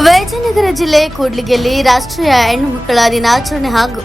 ವಿಜಯನಗರ ಜಿಲ್ಲೆ ಕೂಡ್ಲಿಗೆಯಲ್ಲಿ ರಾಷ್ಟ್ರೀಯ ಹೆಣ್ಣು ಮಕ್ಕಳ ದಿನಾಚರಣೆ ಹಾಗೂ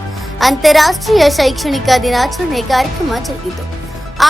ಅಂತಾರಾಷ್ಟ್ರೀಯ ಶೈಕ್ಷಣಿಕ ದಿನಾಚರಣೆ ಕಾರ್ಯಕ್ರಮ ಜರುಗಿತು.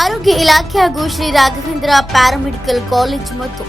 ಆರೋಗ್ಯ ಇಲಾಖೆ ಹಾಗೂ ಶ್ರೀ ರಾಘವೇಂದ್ರ ಪ್ಯಾರಾಮೆಡಿಕಲ್ ಕಾಲೇಜ್ ಮತ್ತು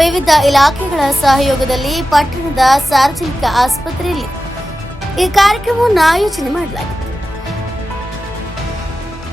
ವಿವಿಧ ಇಲಾಖೆಗಳ ಸಹಯೋಗದಲ್ಲಿ ಪಟ್ಟಣದ ಸಾರ್ವಜನಿಕ ಆಸ್ಪತ್ರೆಯಲ್ಲಿ ಈ ಕಾರ್ಯಕ್ರಮವನ್ನು ಆಯೋಜನೆ ಮಾಡಲಾಗಿತ್ತು.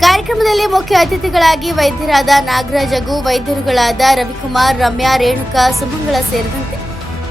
ಕಾರ್ಯಕ್ರಮದಲ್ಲಿ ಮುಖ್ಯ ಅತಿಥಿಗಳಾಗಿ ವೈದ್ಯರಾದ ನಾಗರಾಜಗು ವೈದ್ಯರುಗಳಾದ ರವಿಕುಮಾರ್, ರಮ್ಯಾ, ರೇಣುಕಾ, ಸುಮಂಗಳ ಸೇರಿದಂತೆ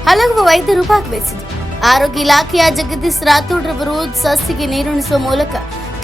ಹಲವು ವೈದ್ಯರು ಭಾಗವಹಿಸಿದರು ಆರೋಗ್ಯ ಇಲಾಖೆಯ ಜಗದೀಶ್ ರಾಥೋಡ್ ರವರು ಸಸ್ಯಗೆ ನೀರುಣಿಸುವ ಮೂಲಕ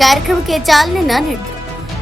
ಕಾರ್ಯಕ್ರಮಕ್ಕೆ ಚಾಲನೆ ನೀಡಿದರು.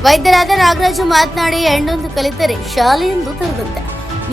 ವೈದ್ಯರಾದ ನಾಗರಾಜು ಮಾತನಾಡಿ, ಹೆಣ್ಣೊಂದು ಕಲಿತರೆ ಶಾಲೆಯೊಂದು ತರದಂತೆ.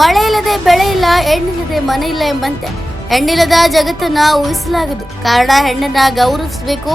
ಮಳೆ ಇಲ್ಲದೆ ಬೆಳೆ ಇಲ್ಲ, ಹೆಣ್ಣಿಲ್ಲದೆ ಮನೆ ಇಲ್ಲ ಎಂಬಂತೆ ಹೆಣ್ಣಿಲ್ಲದ ಜಗತ್ತನ್ನ ಊಹಿಸಲಾಗದು. ಕಾರಣ ಹೆಣ್ಣನ್ನ ಗೌರವಿಸಬೇಕು,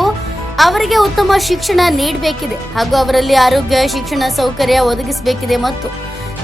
ಅವರಿಗೆ ಉತ್ತಮ ಶಿಕ್ಷಣ ನೀಡಬೇಕಿದೆ ಹಾಗೂ ಅವರಲ್ಲಿ ಆರೋಗ್ಯ, ಶಿಕ್ಷಣ ಸೌಕರ್ಯ ಒದಗಿಸಬೇಕಿದೆ ಮತ್ತು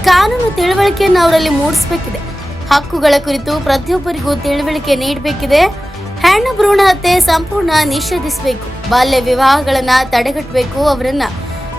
ಕಾನೂನು ತಿಳುವಳಿಕೆಯನ್ನು ಅವರಲ್ಲಿ ಮೂಡಿಸಬೇಕಿದೆ. ಹಕ್ಕುಗಳ ಕುರಿತು ಪ್ರತಿಯೊಬ್ಬರಿಗೂ ತಿಳುವಳಿಕೆ ನೀಡಬೇಕಿದೆ. ಹೆಣ್ಣು ಭ್ರೂಣ ಹತ್ಯೆ ಸಂಪೂರ್ಣ ನಿಷೇಧಿಸಬೇಕು. ಬಾಲ್ಯ ವಿವಾಹಗಳನ್ನ ತಡೆಗಟ್ಟಬೇಕು. ಅವರನ್ನ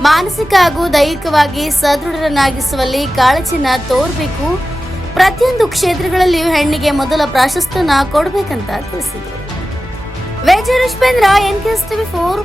ಮಾನಸಿಕ ಹಾಗೂ ದೈಹಿಕವಾಗಿ ಸದೃಢರನ್ನಾಗಿಸುವಲ್ಲಿ ಕಾಳಜಿನ ತೋರಬೇಕು. ಪ್ರತಿಯೊಂದು ಕ್ಷೇತ್ರಗಳಲ್ಲಿಯೂ ಹೆಣ್ಣಿಗೆ ಮೊದಲ ಪ್ರಾಶಸ್ತ್ಯನ ಕೊಡಬೇಕಂತ ತಿಳಿಸಿದರು. Vijay Rushpendra N K TV four,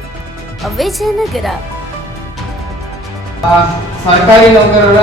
Vijayanagara. ಸರ್ಕಾರಿ ನೌಕರರ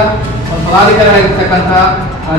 ಪದಾಧಿಕಾರಿಯಾಗಿರ್ತಕ್ಕಂಥ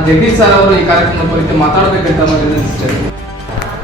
ಜಗದೀಶ್ ಸರ್ ಅವರು ಈ ಕಾರ್ಯಕ್ರಮದ ಕುರಿತು ಮಾತಾಡಬೇಕಂತ ನಮಗೆ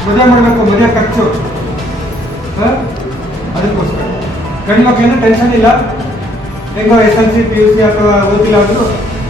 ಮದುವೆ ಮಾಡಬೇಕು, ಮದುವೆ ಖರ್ಚು? ಅದಕ್ಕೋಸ್ಕರ. ಗಂಡು ಮಕ್ಕಳಿಂದ ಟೆನ್ಷನ್ ಇಲ್ಲ. ಹೆಂಗೋ S L C P U C ಅಥವಾ ಓದಿಲ್ಲ ಅಂದರೂ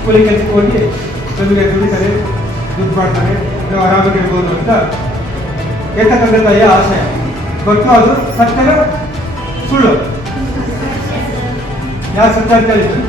ಕೂಲಿ ಕೆಲಸಕ್ಕೆ ಹೋಗಿ ದುಡ್ಡಿಗೆ ದುಡಿತಾರೆ, ದುಡ್ಡು ಮಾಡ್ತಾರೆ, ನಾವು ಆರಾಮಾಗಿರ್ಬೋದು ಅಂತ ತಾಯಿಯ ಆಶಯ. ಗೊತ್ತು ಅದು ಸತ್ಯನ ಸುಳ್ಳು? ಯಾರು ಸತ್ಯ ಅಂತ ಹೇಳಿದ್ರು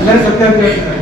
ಎಲ್ಲರೂ ಸತ್ಯ ಅಂತ ಹೇಳ್ತಾರೆ.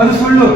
ಅದು ಸುಳ್ಳು.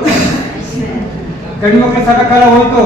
ಗಂಡು ಮಕ್ಕಳು ಸಾಕಾಲ ಹೋಯ್ತು.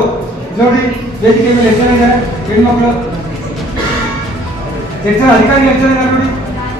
ನೋಡಿ, ವೇದಿಕೆ ಮೇಲೆ ಎಷ್ಟು ಜನ ಇದ್ದಾರೆ ಹೆಣ್ಣು ಮಕ್ಕಳು ಎಷ್ಟು ಜನ ಅಧಿಕಾರಿ ಎಷ್ಟು ಜನ ನೋಡಿ?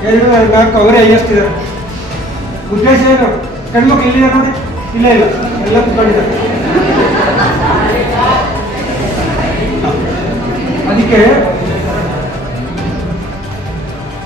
ಎರಡು, ನಾಲ್ಕು, ಅವರೇ ಇದ್ದಾರೆ ಉದ್ದೇಶ ಏನು? ಗಂಡು ಮಕ್ಕಳು ಇಲ್ಲಿದೆ ನೋಡಿ? ಇಲ್ಲ ಇಲ್ಲ. ಎಲ್ಲ ಕುತ್ಕೊಂಡಿದ್ದಾರೆ. ಅದಕ್ಕೆ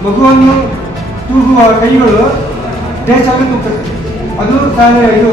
ಮಗುವನ್ನು ತೂಗುವ ಕೈಗಳು ದೇಶ ತೂಗ್ತದೆ ಅದು ಸಾಧನೆ ಇದು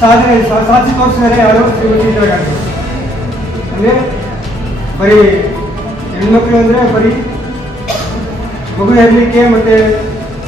ಸಾಧನೆ ಸಾಧಿಸಿ ತೋರಿಸಿದರೆ ಯಾರು ಶ್ರೀಮತಿ ಅಂದರೆ ಬರೀ ಹೆಣ್ಮಕ್ಳು ಅಂದರೆ ಬರೀ ಮಗು ಹೆರಲಿಕ್ಕೆ ಮತ್ತು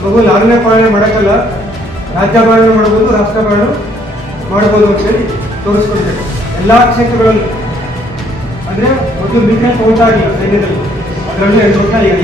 ಮಗು ಲಾಲನೆ ಪಾಲನೆ ಮಾಡೋಕ್ಕಲ್ಲ ರಾಜ್ಯಭಾರಣ ಮಾಡ್ಬೋದು ರಾಷ್ಟ್ರಭಾರಣ ಮಾಡ್ಬೋದು ಅಂತೇಳಿ ತೋರಿಸ್ಕೊಡ್ಬೇಕು ಎಲ್ಲ ಕ್ಷೇತ್ರಗಳಲ್ಲಿ. ಅಂದರೆ ಮೊದಲು ಮಿಲಿಟರಿ ಹೋಗ್ತಾ ಇರಲಿಲ್ಲ ಸೈನ್ಯದಲ್ಲಿ. ಅದರಲ್ಲೂ ಹೆಣ್ಣು ಹೋಗ್ತಾ ಈಗ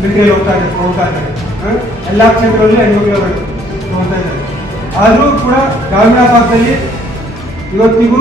ಮಿಲಿಟರಿಯಲ್ಲಿ ಹೋಗ್ತಾ ಇದ್ದಾರೆ ಹೋಗ್ತಾ ಇದ್ದಾರೆ? ಎಲ್ಲ ಕ್ಷೇತ್ರದಲ್ಲೂ ಹೆಣ್ಮಕ್ಳು ನೋಡ್ತಾ ಇದ್ದಾರೆ. ಆದರೂ ಕೂಡ ಗ್ರಾಮೀಣ ಭಾಗದಲ್ಲಿ ಇವತ್ತಿಗೂ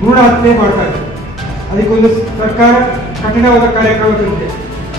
ಭ್ರೂಣ ಹತ್ಯೆ ಮಾಡ್ತಾ ಇದ್ದಾರೆ ಅದಕ್ಕೊಂದು ಸರ್ಕಾರ ಕಠಿಣವಾದ ಕಾರ್ಯಕ್ರಮ ತಂದಿದೆ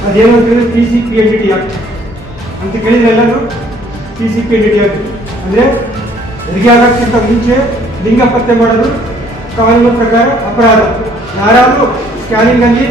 ಅದೇನು ಅಂತಂದ್ರೆ P C P N D ಅಂತ ಕೇಳಿದ್ರೆ ಎಲ್ಲರೂ P C P N D act ಅಂದರೆ ಹೆರಿಗೆ ಆಗಕ್ಕಿಂತ ಮುಂಚೆ ಲಿಂಗ ಪತ್ತೆ ಮಾಡಲು ಕಾನೂನು ಪ್ರಕಾರ ಅಪರಾಧ. ಯಾರಾದರೂ ಸ್ಕ್ಯಾನಿಂಗಲ್ಲಿ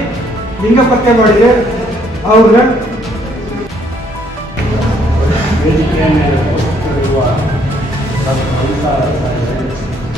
ಲಿಂಗ ಪತ್ತೆ ಮಾಡಿದರೆ ಅವ್ರನ್ನ ವೇದಿಕೆಯ ಮೇಲೆ ಉಪಸ್ಥಿತರಿರುವ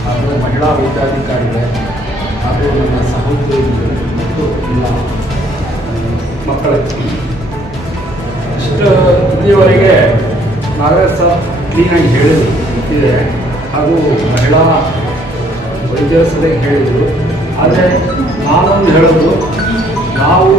ಹಾಗೂ ಮಹಿಳಾ ವೈದ್ಯಾಧಿಕಾರಿಗಳೇ ಹಾಗೂ ನನ್ನ ಸಹೋದ್ಯೋಗಿಗಳು ಮತ್ತು ಎಲ್ಲ ಮಕ್ಕಳ. ಇಷ್ಟು ಇಲ್ಲಿಯವರೆಗೆ ಸಹ ಕ್ಲೀನಾಗಿ ಹೇಳಿದ್ರು, ಗೊತ್ತಿದೆ. ಹಾಗೂ ಮಹಿಳಾ ವೈದ್ಯರ ಸಲಹೆ ಹೇಳಿದರು. ಆದರೆ ನಾನೊಂದು ಹೇಳೋದು, ನಾವು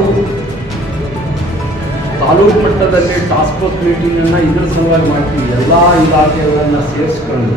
ತಾಲೂಕು ಮಟ್ಟದಲ್ಲಿ ಟಾಸ್ಕ್ ಫೋರ್ಸ್ ಮೀಟಿಂಗನ್ನು ಇದ್ರ ಸಲುವಾಗಿ ಮಾಡ್ತೀವಿ. ಎಲ್ಲ ಇಲಾಖೆಗಳನ್ನು ಸೇರಿಸ್ಕೊಂಡು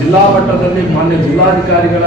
ಜಿಲ್ಲಾ ಮಟ್ಟದಲ್ಲಿ ಮಾನ್ಯ ಜಿಲ್ಲಾಧಿಕಾರಿಗಳ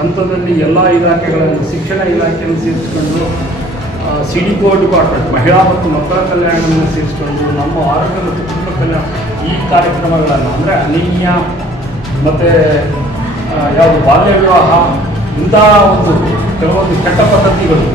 ಹಂತದಲ್ಲಿ ಎಲ್ಲ ಇಲಾಖೆಗಳನ್ನು, ಶಿಕ್ಷಣ ಇಲಾಖೆಯನ್ನು ಸೇರಿಸ್ಕೊಂಡು ಸಿ ಡಿ ಕೋ ಡಿಪಾರ್ಟ್ಮೆಂಟ್, ಮಹಿಳಾ ಮತ್ತು ಮಕ್ಕಳ ಕಲ್ಯಾಣವನ್ನು ಸೇರಿಸ್ಕೊಂಡು ನಮ್ಮ ಆರೋಗ್ಯ ಮತ್ತು ಕುಟುಂಬ ಕಲ್ಯಾಣ ಈ ಕಾರ್ಯಕ್ರಮಗಳನ್ನು ಅಂದರೆ ಅನೀಯ ಮತ್ತು ಯಾವುದು ಬಾಲ್ಯ ವಿವಾಹ ಇಂತಹ ಒಂದು ಕೆಲವೊಂದು ಕೆಟ್ಟ ಪದ್ಧತಿಗಳು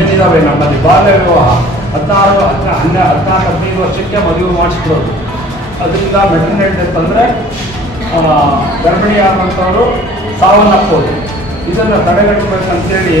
ಏನಿದ್ದಾವೆ ನಮ್ಮಲ್ಲಿ? ಬಾಲ್ಯ ವಿವಾಹ. ಹದಿನಾರು ಹತ್ತು ಹನ್ನೆ, ಹದಿನಾರು, ಹದಿನೈದು ವರ್ಷಕ್ಕೆ ಮದುವೆ ಮಾಡಿಸ್ಬಿಡೋದು ಅದರಿಂದ ಮೆಟರ್ನೈಟ್ ಡೆತ್ ಗರ್ಭಿಣಿ ಆದಂಥವರು ಸಾವನ್ನಪ್ಪೋದು. ಇದನ್ನು ತಡೆಗಟ್ಟಬೇಕಂತೇಳಿ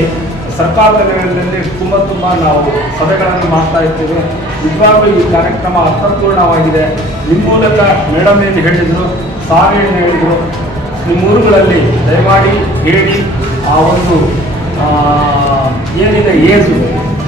ಸರ್ಕಾರದ ಲೆವೆಲ್ನಲ್ಲಿ ತುಂಬ ತುಂಬ ನಾವು ಸಭೆಗಳನ್ನು ಮಾಡ್ತಾ ಇರ್ತೀವಿ. ನಿಜವಾಗ್ಲೂ ಈ ಕಾರ್ಯಕ್ರಮ ಅರ್ಥಪೂರ್ಣವಾಗಿದೆ. ನಿಮ್ಮ ಮೂಲಕ ಮೇಡಮ್ ಏನು ಹೇಳಿದರು, ಸಾರ್ ಹೇಳಿದರು, ನಿಮ್ಮ ಊರುಗಳಲ್ಲಿ ದಯಮಾಡಿ ಹೇಳಿ ಆ ಒಂದು ಏನಿದೆ ಏಜು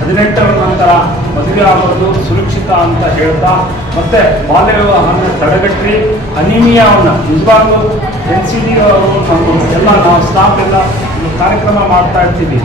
ಹದಿನೆಂಟರ ನಂತರ ಮದುವೆ ಆಗೋದು ಸುರಕ್ಷಿತ ಅಂತ ಹೇಳ್ತಾ ಮತ್ತೆ ಬಾಲ್ಯ ವಿವಾಹವನ್ನು ತಡೆಗಟ್ಟಿ ಅನಿಮಿಯಾವನ್ನು, ನಿಜವಾಗ್ಲೂ ಎನ್ ಸಿ ಡಿ ಅವರು ಎಲ್ಲ ಎಲ್ಲ ನಾವು ಸ್ಟಾಫ್ ಎಲ್ಲ ಕಾರ್ಯಕ್ರಮ ಮಾಡ್ತಾ ಇರ್ತೀವಿ.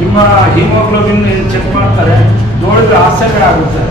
ನಿಮ್ಮ ಹಿಮೋಗ್ಲೋಬಿನ್ ಚೆಕ್ ಮಾಡ್ತಾರೆ, ನೋಡಿದ್ರೆ ಆಶ್ಚರ್ಯ ಆಗುತ್ತೆ.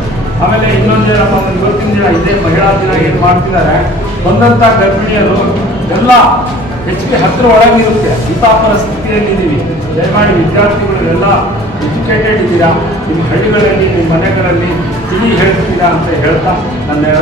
ಆಮೇಲೆ ಇನ್ನೊಂದು ಏನಪ್ಪ ಒಂದು ಇವತ್ತಿನ ದಿನ ಇದೇ ಮಹಿಳಾ ದಿನ ಏನು ಮಾಡ್ತಿದ್ದಾರೆ ಬಂದಂಥ ಗರ್ಭಿಣಿಯರು ಎಲ್ಲ ಹೆಚ್ಚಿಗೆ ಹತ್ತಿರ ಒಳಗಿರುತ್ತೆ. ಇಂಥ ಪರಿಸ್ಥಿತಿಯಲ್ಲಿ ಇದ್ದೀವಿ ದಯಮಾಡಿ ವಿದ್ಯಾರ್ಥಿಗಳೆಲ್ಲ ಎಜುಕೇಟೆಡ್ ಇದ್ದೀರಾ ನಿಮ್ಮ ಹಳ್ಳಿಗಳಲ್ಲಿ ನಿಮ್ಮ ಮನೆಗಳಲ್ಲಿ ತಿಳಿ ಹೇಳ್ತೀರಾ ಅಂತ ಹೇಳ್ತಾ ನನ್ನ